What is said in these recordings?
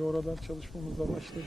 Önce oradan çalışmamıza başladık.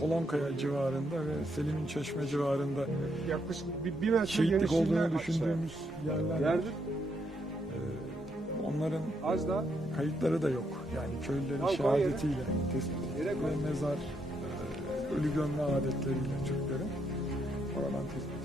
Kolonkaya civarında ve Selim'in Çeşme civarında Yaklaşık bir, bir metre şehitlik olduğunu düşündüğümüz yerler. Yerde Ee, onların az daha kayıtları da yok. Yani köylülerin şehadetiyle tespit ve mezar e, ölü gömme adetleriyle Türklerin oradan tespit.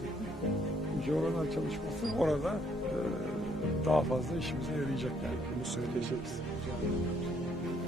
Bu Jeoradar çalışması orada e, daha fazla işimize yarayacak yani bunu söyleyebiliriz.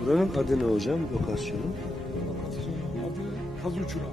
Buranın adı ne hocam lokasyonu? Lokasyonun adı Kazuçura.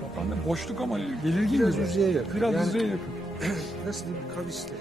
Kafanda boşluk ama belirgin Biraz gibi. yüzeye yakın. Biraz Yani- yüzeye yakın. nasıl diyeyim kavisli.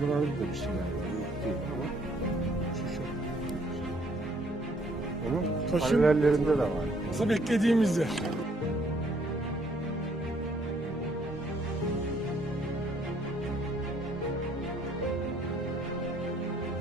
Bir şeyler var. Yok değil ama şu şu. Onun Taşın- paralellerinde de var. Aslında beklediğimiz yer.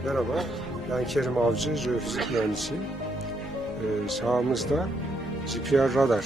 Merhaba, ben Kerim Avcı, jeofizik mühendisiyim. Ee, sağımızda GPR radar,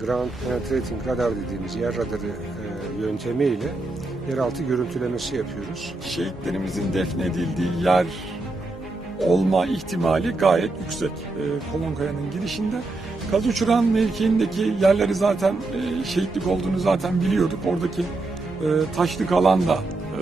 Ground Penetrating Radar dediğimiz yer radarı e, yöntemiyle yeraltı görüntülemesi yapıyoruz. Şehitlerimizin defnedildiği yer olma ihtimali gayet yüksek. Ee, Kolonkaya'nın girişinde. Kazuçuran mevkiindeki yerleri zaten e, şehitlik olduğunu zaten biliyorduk. Oradaki e, taşlık alan da e,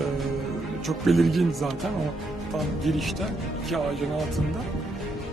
çok belirgin zaten o tam girişte iki ağacın altında.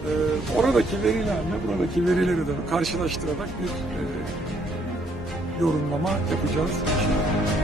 E, oradaki verilerle buradaki verileri de karşılaştırarak bir e, yorumlama yapacağız. inşallah.